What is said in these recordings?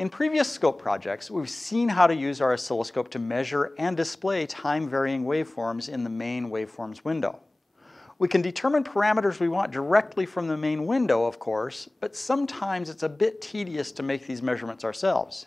In previous scope projects, we've seen how to use our oscilloscope to measure and display time-varying waveforms in the main waveforms window. We can determine parameters we want directly from the main window, of course, but sometimes it's a bit tedious to make these measurements ourselves.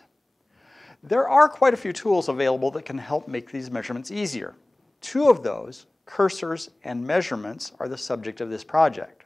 There are quite a few tools available that can help make these measurements easier. Two of those, cursors and measurements, are the subject of this project.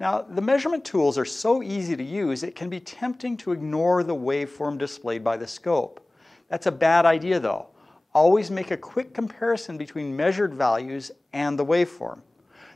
Now, the measurement tools are so easy to use, it can be tempting to ignore the waveform displayed by the scope. That's a bad idea though. Always make a quick comparison between measured values and the waveform.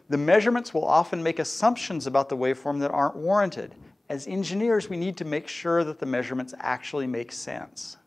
The measurements will often make assumptions about the waveform that aren't warranted. As engineers, we need to make sure that the measurements actually make sense.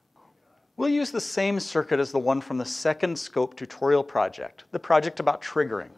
We'll use the same circuit as the one from the second scope tutorial project, the project about triggering.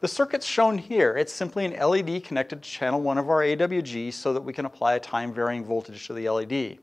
The circuit's shown here. It's simply an LED connected to channel 1 of our AWG so that we can apply a time varying voltage to the LED.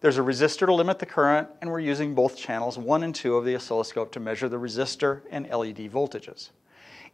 There's a resistor to limit the current, and we're using both channels 1 and 2 of the oscilloscope to measure the resistor and LED voltages.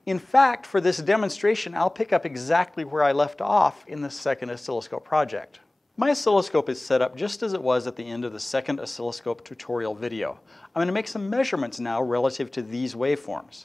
In fact, for this demonstration, I'll pick up exactly where I left off in the second oscilloscope project. My oscilloscope is set up just as it was at the end of the second oscilloscope tutorial video. I'm going to make some measurements now relative to these waveforms.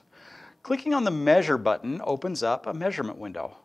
Clicking on the Measure button opens up a measurement window.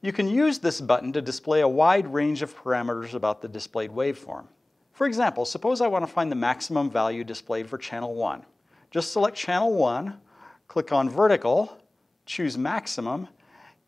You can use this button to display a wide range of parameters about the displayed waveform. For example, suppose I want to find the maximum value displayed for channel 1. Just select channel 1, click on vertical, choose maximum,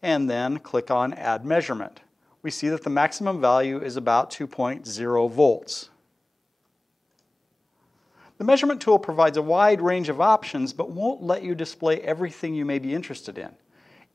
and then click on add measurement. We see that the maximum value is about 2.0 volts. The measurement tool provides a wide range of options, but won't let you display everything you may be interested in.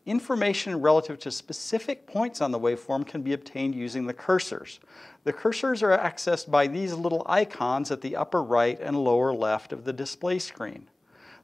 Information relative to specific points on the waveform can be obtained using the cursors. The cursors are accessed by these little icons at the upper right and lower left of the display screen.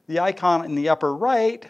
The icon in the upper right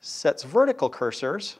sets vertical cursors,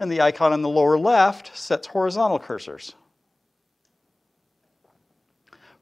and the icon in the lower left sets horizontal cursors.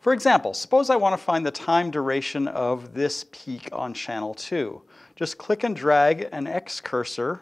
For example, suppose I want to find the time duration of this peak on channel 2. Just click and drag an X cursor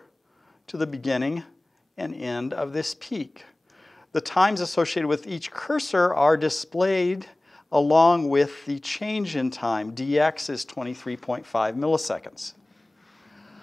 to the beginning and end of this peak. The times associated with each cursor are displayed along with the change in time. dx is 23.5 milliseconds.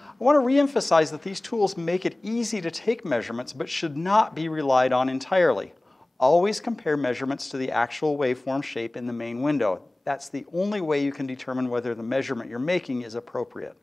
I want to reemphasize that these tools make it easy to take measurements but should not be relied on entirely. Always compare measurements to the actual waveform shape in the main window. That's the only way you can determine whether the measurement you're making is appropriate.